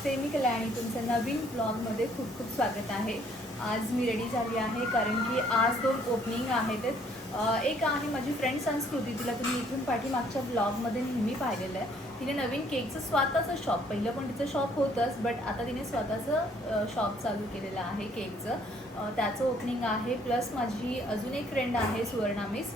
नमस्ते मी कल्याणी तुमचं नवीन ब्लॉगमध्ये खूप खूप स्वागत आहे. आज मी रेडी झाली आहे कारण की आज दोन ओपनिंग आहेत. एक आहे माझी फ्रेंड संस्कृती तिला तुम्ही इथून पाठीमागच्या ब्लॉगमध्ये नेहमी पाहिलेलं आहे. तिने नवीन केकचं स्वतःचं शॉप पहिलं पण तिचं शॉप होतंच बट आता तिने स्वतःचं शॉप चालू केलेलं आहे केकचं त्याचं ओपनिंग आहे प्लस माझी अजून एक फ्रेंड आहे सुवर्णा मिस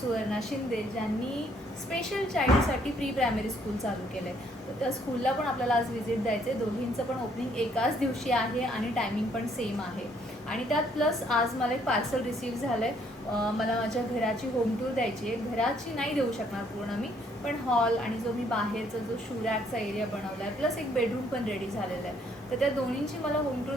सुवर्णा शिंदे ज्यांनी स्पेशल चाइल्डसाठी प्री प्रायमरी स्कूल चालू केलं आहे तर त्या स्कूलला पण आपल्याला आज व्हिजिट द्यायचं आहे दोघींचं पण ओपनिंग एकाच दिवशी आहे आणि टायमिंग पण सेम आहे. आणि त्यात प्लस आज मला एक पार्सल रिसीव्ह झालं आहे मला माझ्या घराची होम टूर द्यायची आहे. घराची नाही देऊ शकणार पूर्ण मी पण हॉल आणि जो मी बाहेरचा जो शूरॅकचा एरिया बनवला आहे प्लस एक बेडरूम पण रेडी झालेला आहे. तर त्या दोन्हींची मला होम टूर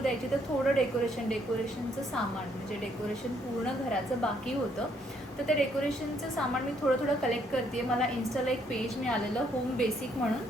द्यायची तर थोडं डेकोरेशन डेकोरेशनचं सामान म्हणजे डेकोरेशन पूर्ण घराचं बाकी होतं. तर त्या डेकोरेशनचं सामान मी थोडं थोडं कलेक्ट करते मला इन्स्टाला एक पेज मिळालेलं होम बेसिक म्हणून.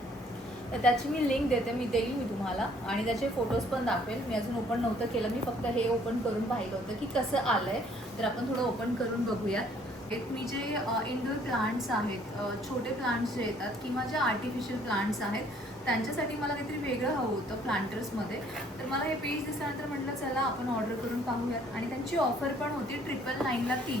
तर त्याची मी लिंक देते मी देईल मी तुम्हाला. आणि त्याचे फोटोज पण दाखवेल. मी अजून ओपन नव्हतं केलं. मी फक्त हे ओपन करून पाहिलं होतं की कसं आलं आहे तर आपण थोडं ओपन करून बघूयात. एक मी जे इंडोर प्लांट्स आहेत छोटे प्लांट्स जे येतात किंवा जे आर्टिफिशियल प्लांट्स आहेत त्यांच्यासाठी मला काहीतरी वेगळं हवं होतं प्लांटर्समध्ये तर मला हे पेज दिसल्यानंतर म्हटलं चला आपण ऑर्डर करून पाहूयात. आणि त्यांची ऑफर पण होती ट्रिपल नाईनला तीन.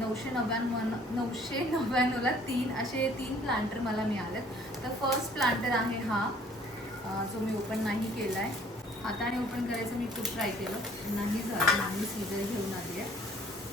नऊशे नव्याण्णव नऊशे नव्याण्णवला तीन असे तीन प्लांटर मला मिळालेत. तर फर्स्ट प्लांटर आहे हा जो मी ओपन नाही केला आहे हाताने ओपन करायचं मी खूप ट्राय केलं. नाही झालं नाही सीजर घेऊन आली आहे.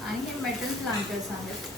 आणि हे मेटल प्लांटर्स आहेत.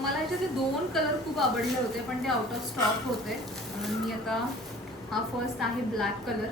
मला ह्याच्याचे दोन कलर खूप आवडले होते पण ते आउट ऑफ स्टॉक होते. मी आता हा फर्स्ट आहे ब्लॅक कलर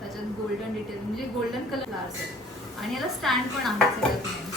त्याच्यात गोल्डन डिटेल म्हणजे गोल्डन कलर फ्लावर्स आहेत. आणि याला स्टँड पण आहे सगळ्यात मेन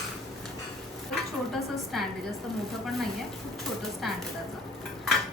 खूप छोटंसं स्टँड आहे जास्त मोठं पण नाही आहे खूप छोटं स्टँड आहे त्याचा.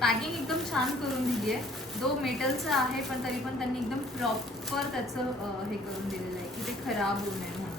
पॅकिंग एकदम छान करून दिली आहे. दो मेटलचं आहे पण तरी पण त्यांनी एकदम प्रॉपर त्याचं हे करून दिलेलं आहे की ते खराब होऊ नये म्हणून.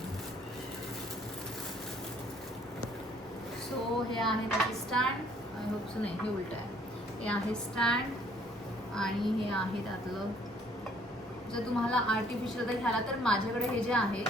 सो हे आहे त्याचे स्टँड. आय होप सो नाही हे उलट आहे. हे आहे स्टँड आणि हे आहे त्यातलं. जर तुम्हाला आर्टिफिशियल जर घ्याला तर माझ्याकडे हे जे आहे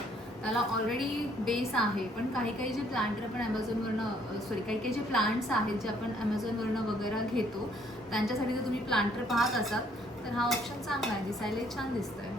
त्याला ऑलरेडी बेस आहे. पण काही काही जे प्लांटर आपण ॲमेझॉनवरनं सॉरी काही काही जे प्लांट्स आहेत जे आपण ॲमेझॉनवरनं वगैरे घेतो त्यांच्यासाठी जर तुम्ही प्लांटर पाहत असाल. तर हा ऑप्शन चांगला आहे. दिसायला छान दिसतंय.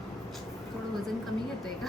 थोडं वजन कमी घेतंय का?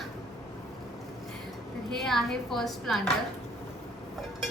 तर हे आहे फर्स्ट प्लांटर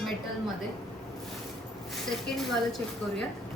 मेटलमध्ये सेकंडवालं चेक करूयात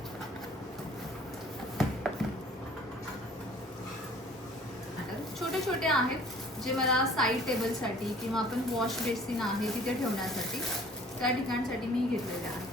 आता छोटे आहेत जे मला साईड टेबलसाठी किंवा आपण वॉश बेसिन आहे तिथे ठेवण्यासाठी त्या ठिकाणसाठी मी घेतलेले आहेत.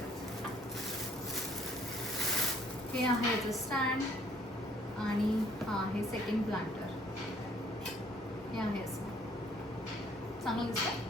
हे आहे याचं स्टँड आणि हा आहे सेकंड प्लांटर हे आहे असं. चांगलं दिसतं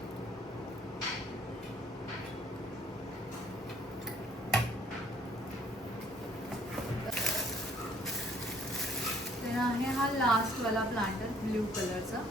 तर आहे हा लास्टवाला प्लांटर ब्ल्यू कलरचा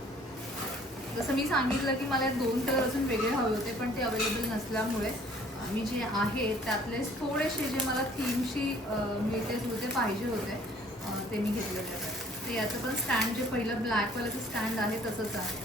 जसं मी सांगितलं की मला दोन कलर अजून वेगळे हवे होते पण ते अवेलेबल नसल्यामुळे मी जे आहे त्यातलेच थोडेसे जे मला थीमशी मिळते होते पाहिजे होते ते मी घेतलेले आहेत. ते याचं पण स्टँड जे पहिलं ब्लॅकवाल्याचं स्टँड आहे तसंच आहे.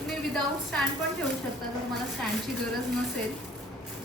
तुम्ही विदाऊट स्टँड पण ठेवू शकता जर तुम्हाला स्टँडची गरज नसेल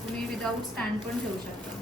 तुम्ही विदाऊट स्टँड पण ठेवू शकता.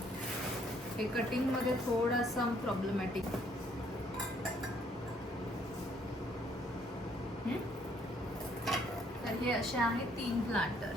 हे कटिंगमध्ये थोडासा प्रॉब्लेमॅटिक हे असे आहेत तीन प्लांटर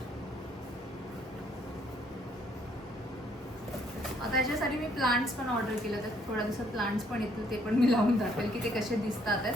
आता याच्यासाठी मी प्लांट्स पण ऑर्डर केलं तर थोड्या दिवसात प्लांट्स पण येतील ते पण मी लावून दाखवेल की ते कसे दिसतात.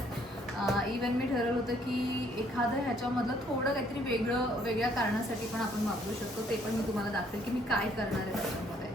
इवन मी ठरवलं होतं की एखादं ह्याच्यामधलं थोडं काहीतरी वेगळं वेगळ्या कारणासाठी पण आपण वापरू शकतो. ते पण मी तुम्हाला दाखवेल की मी काय करणार आहे त्याच्यामध्ये.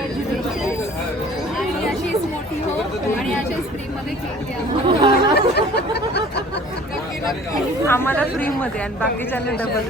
आणि अशीच मोठी हो आणि फ्रीमध्ये केक द्या आम्हाला फ्री मध्ये आणि बाकीच्यांना डबल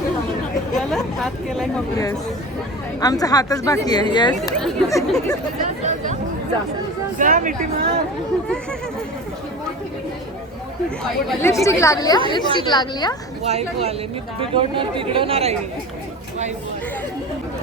हात केलाय येस आमचा हातच बाकी आहे येस जा. मिठी लिपस्टिक लागली लिपस्टिक लागली आहे.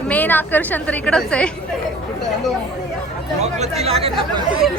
मेन आकर्षण तर इकडंच आहे.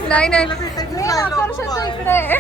नाही नाही. मेन आकर्षण तर इकडे आहे.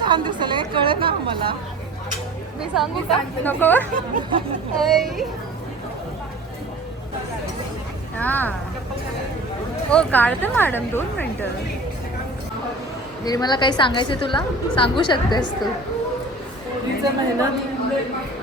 छान कळत ना मला मी सांगू का? नको. हा. हो काढते मॅडम दोन मिनटं. निर्मला काही सांगायचं तुला? सांगू शकतेस तू. होळीचं मेहनत.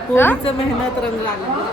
होळीचं मेहनत रंग लागला.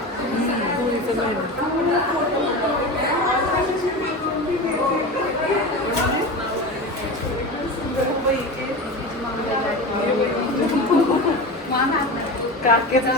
होळीचं मेहनत. काकेचा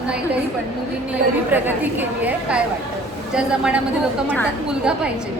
नाही तरी पण मुलींनी एवढी प्रगती केली आहे काय वाटतं? ज्या जमान्यामध्ये लोक म्हणतात मुलगा पाहिजे.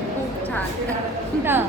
छान. हां.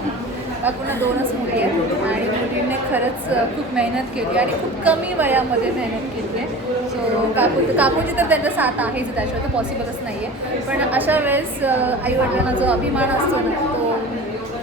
काकूला दोनच मुली आहेत. आणि मुलींनी खरंच खूप मेहनत केली आणि खूप कमी वयामध्ये मेहनत केली आहे. सो काकू काकूची तर त्यांचा साथ आहेच त्याशिवाय तर पॉसिबलच नाही आहे पण अशा वेळेस आईवडिलांना जो अभिमान असतो ना तो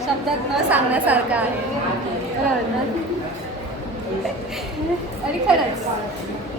शब्दात न सांगण्यासारखा आहे? आणि खरंच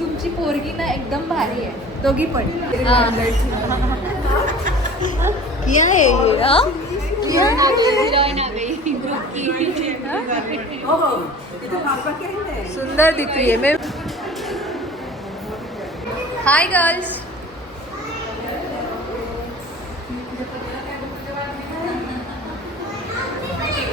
तुमची पोरगी ना एकदम भारी आहे. दोघी पण. किया है ये हाँ? किया सुंदर दिख रही है। मैं हाय गर्ल्स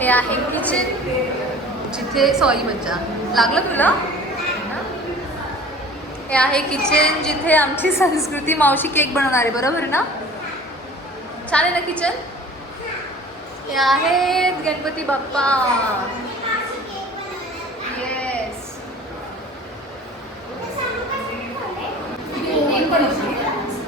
हे आहे किचन जिथे सॉरी मज्जा. लागलं तुला? हे आहे किचन जिथे आमची संस्कृती मावशी केक बनवणार आहे बरोबर ना? छान आहे ना किचन हे आहेत गणपती बाप्पा. येस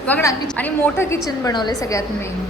बघ ना आणि मोठं किचन बनवलंय सगळ्यात मेन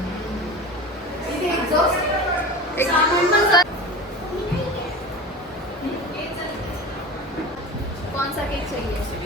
कौन सा केक चाहिए?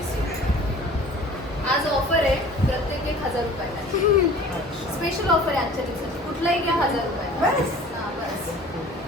आज ऑफर आहे प्रत्येक एक हजार रुपयाला. स्पेशल ऑफर आहे आजच्या दिवसाची. कुठलाही घ्या हजार रुपयाला बस. हां बस.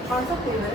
कौन सा फ्लेवर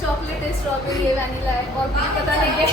चॉकलेट है स्ट्रॉबेरी है वैनिला है और मुझे पता नहीं है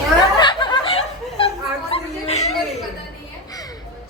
और मुझे फ्लेवर पता नहीं है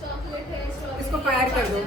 चॉकलेट है स्ट्रॉबेरी इसको फायर कर दो। दो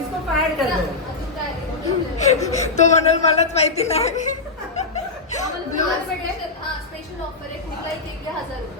इसको फायर कर दो. अजून काय आहे? तो म्हणून मलाच माहिती नाही. हा स्पेशल ऑफर आहे. कुठलाही केक घ्या हजार रुपये.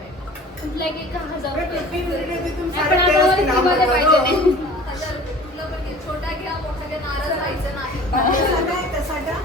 कुठलाही केक हजार अरे रुपये टिफिन मिलने थे तुम आपण सारे आता पेरेंट्स के नाममध्ये बता पाहिजे दो नाही. हजार रुपये कुठलं पण घे छोटा घ्या मोठा घ्या नाराज व्हायचं नाही तसा काय तसा का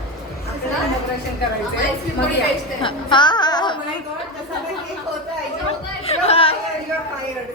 आपल्याला डेकोरेशन करायचंय आईस्क्रीम मग थोडी या. बेस्ट आहे हा हा Oh my God, तसा काय केक होता है जो होता है. You are fired, you are fired.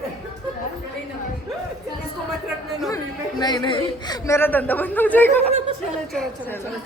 इसको मत रखने नौकरी पे। नाही नाही मेरा धंदा बंद हो जाएगा। चलो चलो चलो। चलो।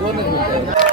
Gracias.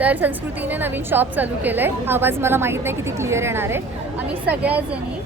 तर संस्कृतीने नवीन शॉप चालू केलं आहे आवाज मला माहीत नाही किती क्लिअर येणार आहे. आम्ही सगळ्याजणी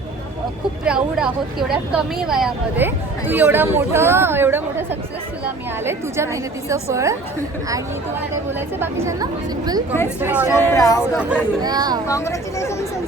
खूप प्राऊड आहोत की एवढ्या कमी वयामध्ये. तू एवढा मोठं एवढं मोठं सक्सेस तुला मी आले. तुझ्या मेहनतीचं फळ. आणि तुम्हाला काय बोलायचं बाकीच्यांना? सिंपल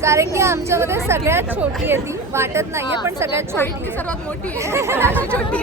कारण की आमच्यामध्ये सगळ्यात छोटी आहे ती. वाटत नाहीये पण सगळ्यात छोटी. सर्वात मोठी आहे. छोटी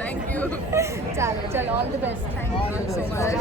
थँक्यू चालेल चल all the best thank you so much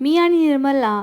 मी आणि निर्मला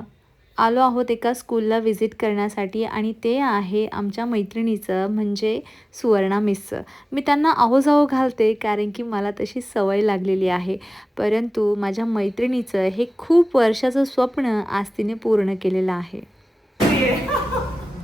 आलो आहोत एका स्कूलला व्हिजिट करण्यासाठी आणि ते आहे आमच्या मैत्रिणीचं म्हणजे सुवर्णा मिसचं. मी त्यांना आहोजाहो घालते कारण की मला तशी सवय लागलेली आहे. परंतु माझ्या मैत्रिणीचं हे खूप वर्षाचं स्वप्न आज तिने पूर्ण केलेलं आहे.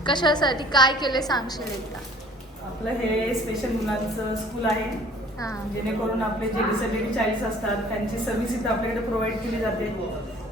कशासाठी? काय केले सांगशील एकदा? आपलं हे स्पेशल मुलांचं स्कूल आहे. जेणेकरून आपले जे डिसेबिलिटी चाइल्ड्स असतात त्यांची सर्व्हिस इथं आपल्याकडे प्रोव्हाइड केली जाते.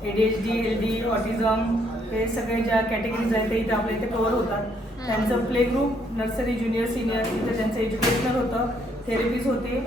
A D H D L D autism हे सगळे ज्या कॅटेगरीज आहेत ते इथे आपल्या इथे कव्हर होतात. त्यांचं play group nursery junior senior इथे त्यांचं एज्युकेशनल होतं थेरपीज होते.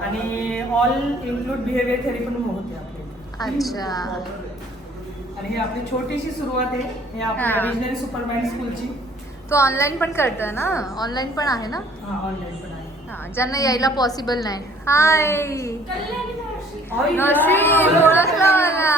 आणि ऑल इन्क्लूड बिहेवियर थेरपी पण होते. अच्छा. आणि ही आपली छोटीशी सुरुवात आहे. हे आपल्या. रिजनल सुपरमॅन स्कूलची तो ऑनलाईन पण करतं ना? ऑनलाईन पण आहे ना? हा ऑनलाईन पण. ज्यांना यायला पॉसिबल नाही. हाय या. ओळखलं मला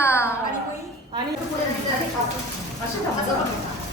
आणि तू पुढे अशी थांब.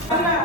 थांब ना.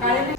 काळे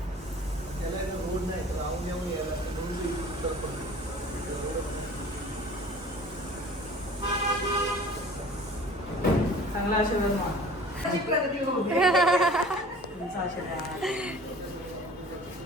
चांगला आशीर्वाद मा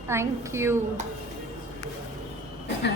थँक्यू हा.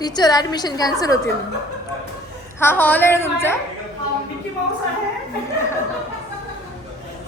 टीचर ऍडमिशन कॅन्सल होतील. हा हॉल आहे ना तुमचा? हा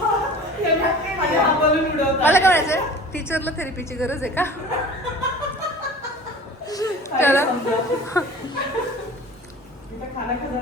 हा. मला काय म्हणायचं टीचरला थेरपीची गरज आहे का?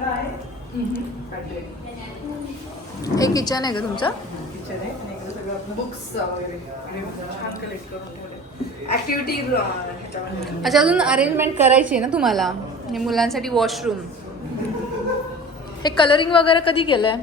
आहे. काढले. हे किचन आहे का तुमचं? किचन आहे. बुक्स वगैरे. आणि छान कलेक्ट करून ठेवले ऍक्टिव्हिटी अच्छा अजून अरेंजमेंट करायची आहे ना तुम्हाला? मुलांसाठी वॉशरूम हे कलरिंग वगैरे कधी केलंय?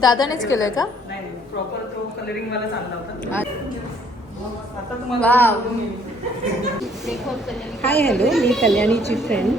दादानेच केलंय का? नाही नाही. प्रॉपर तो कलरिंग वालाच आणला होता. हाय हॅलो मी कल्याणीची फ्रेंड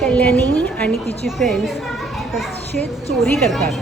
कल्याणी आणि तिची फ्रेंड्स कसे चोरी करतात.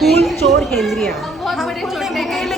फूल चोर हेनरिया हैं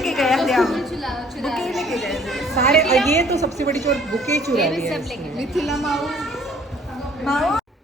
सारे ये तो सबसे बड़ी चोर बुके चुरा लिया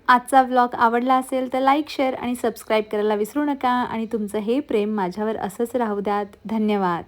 आजचा व्लॉग आवडला असेल तर लाईक शेअर आणि सबस्क्राईब करायला विसरू नका. आणि तुमचं हे प्रेम माझ्यावर असंच राहू द्यात. धन्यवाद.